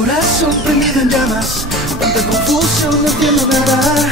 corazón prendido en llamas Tanta confusión, no entiendo nada.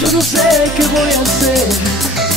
Yo no sé qué voy a hacer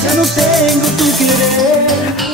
Ya no tengo tu querer.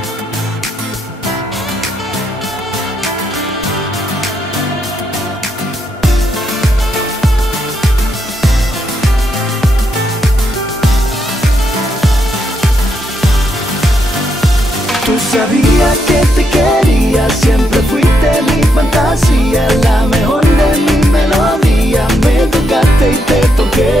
Yo sabía que te quería, siempre fuiste mi fantasía, la mejor de mi melodía. Me tocaste y te toqué.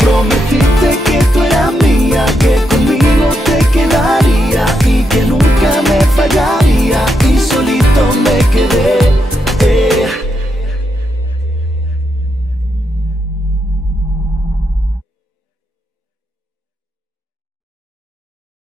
Prometiste que tú eras mía, que conmigo te quedaría y que nunca me fallaría.